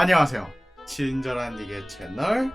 안녕하세요. 친절한 니게 채널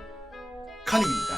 카닉입니다.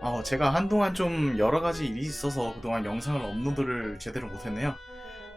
어, 제가 한동안 좀 여러 가지 일이 있어서 그동안 영상을 업로드를 제대로 못했네요.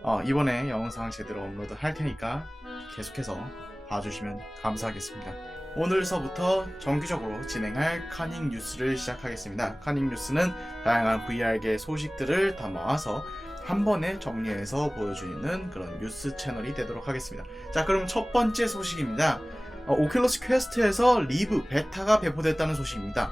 어, 이번에 영상 제대로 업로드 할 테니까 계속해서 봐주시면 감사하겠습니다. 오늘서부터 정기적으로 진행할 카닝 뉴스를 시작하겠습니다. 카닝 뉴스는 다양한 VR계 소식들을 담아와서 한 번에 정리해서 보여주는 그런 뉴스 채널이 되도록 하겠습니다. 자, 그럼 첫 번째 소식입니다. 어, 오큘러스 퀘스트에서 리브 베타가 배포됐다는 소식입니다.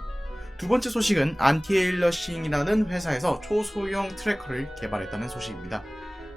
두 번째 소식은 안티에일러싱이라는 회사에서 초소형 트래커를 개발했다는 소식입니다.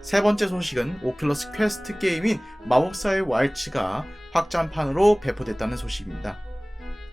세 번째 소식은 오큘러스 퀘스트 게임인 마법사의 왈츠가 확장판으로 배포됐다는 소식입니다.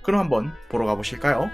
그럼 한번 보러 가보실까요?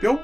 뿅!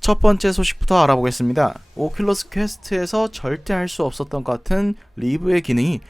첫 번째 소식부터 알아보겠습니다. 오큘러스 퀘스트에서 절대 할 수 없었던 것 같은 리브의 기능이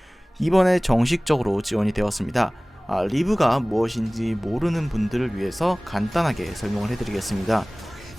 이번에 정식적으로 지원이 되었습니다. 아, 리브가 무엇인지 모르는 분들을 위해서 간단하게 설명을 해드리겠습니다.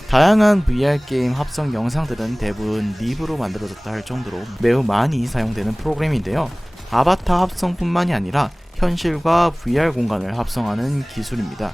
다양한 VR 게임 합성 영상들은 대부분 리브로 만들어졌다 할 정도로 매우 많이 사용되는 프로그램인데요. 아바타 합성뿐만이 아니라 현실과 VR 공간을 합성하는 기술입니다.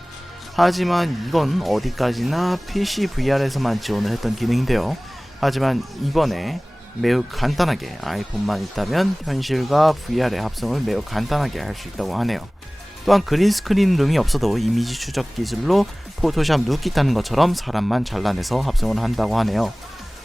하지만 이건 어디까지나 PC VR에서만 지원을 했던 기능인데요. 하지만 이번에 매우 간단하게 아이폰만 있다면 현실과 VR의 합성을 매우 간단하게 할 수 있다고 하네요. 또한 그린스크린 룸이 없어도 이미지 추적 기술로 포토샵 눕기 따는 것처럼 사람만 잘라내서 합성을 한다고 하네요.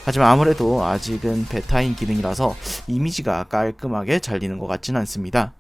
하지만 아무래도 아직은 베타인 기능이라서 이미지가 깔끔하게 잘리는 것 같진 않습니다.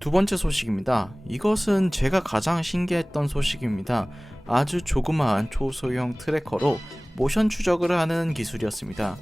두 번째 소식입니다. 이것은 제가 가장 신기했던 소식입니다. 아주 조그마한 초소형 트래커로 모션 추적을 하는 기술이었습니다.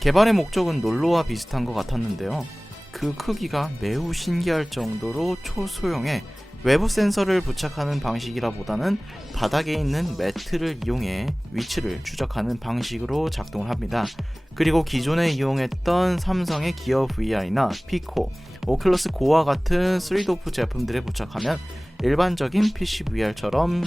개발의 목적은 놀로와 비슷한 것 같았는데요. 그 크기가 매우 신기할 정도로 초소형에 외부 센서를 부착하는 방식이라 보다는 바닥에 있는 매트를 이용해 위치를 추적하는 방식으로 작동을 합니다. 그리고 기존에 이용했던 삼성의 기어 VR이나 피코, 오클러스 고와 같은 3도프 제품들에 부착하면 일반적인 PC VR처럼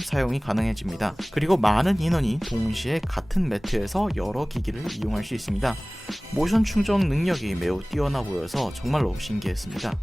사용이 가능해집니다. 그리고 많은 인원이 동시에 같은 매트에서 여러 기기를 이용할 수 있습니다. 모션 충전 능력이 매우 뛰어나 보여서 정말로 신기했습니다.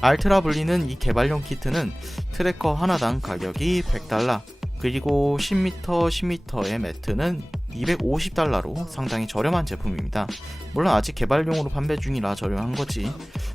알트라 불리는 이 개발용 키트는 트래커 하나당 가격이 100달러, 그리고 10m, 10m의 매트는 250달러로 상당히 저렴한 제품입니다. 물론 아직 개발용으로 판매 중이라 저렴한 거지,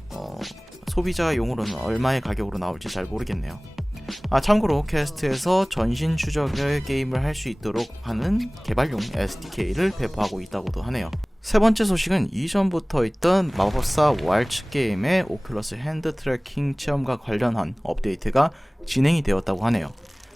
어, 소비자용으로는 얼마의 가격으로 나올지 잘 모르겠네요. 아, 참고로 퀘스트에서 전신 추적의 게임을 할 수 있도록 하는 개발용 SDK를 배포하고 있다고도 하네요. 세 번째 소식은 이전부터 있던 마법사 왈츠 게임의 오큘러스 핸드 트래킹 체험과 관련한 업데이트가 진행이 되었다고 하네요.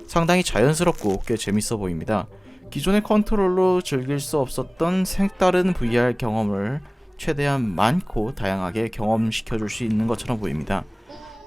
상당히 자연스럽고 꽤 재밌어 보입니다. 기존의 컨트롤로 즐길 수 없었던 색다른 VR 경험을 최대한 많고 다양하게 경험시켜 줄 수 있는 것처럼 보입니다.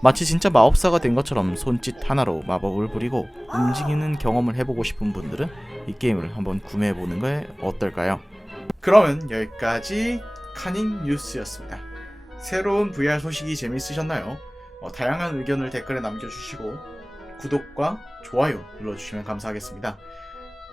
마치 진짜 마법사가 된 것처럼 손짓 하나로 마법을 부리고 움직이는 경험을 해보고 싶은 분들은 이 게임을 한번 구매해 보는 게 어떨까요? 그러면 여기까지 카닝 뉴스였습니다. 새로운 VR 소식이 재밌으셨나요? 어, 다양한 의견을 댓글에 남겨주시고 구독과 좋아요 눌러주시면 감사하겠습니다.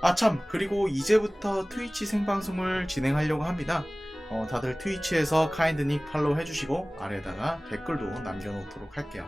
아 참 그리고 이제부터 트위치 생방송을 진행하려고 합니다. 어, 다들 트위치에서 카인드닉 팔로우 해주시고 아래다가 댓글도 남겨놓도록 할게요.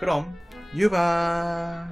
그럼 유바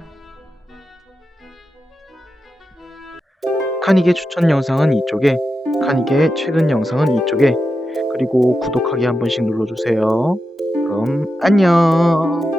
카닉의 추천 영상은 이쪽에, 카닉의 최근 영상은 이쪽에, 그리고 구독하기 한 번씩 눌러주세요. 그럼 안녕.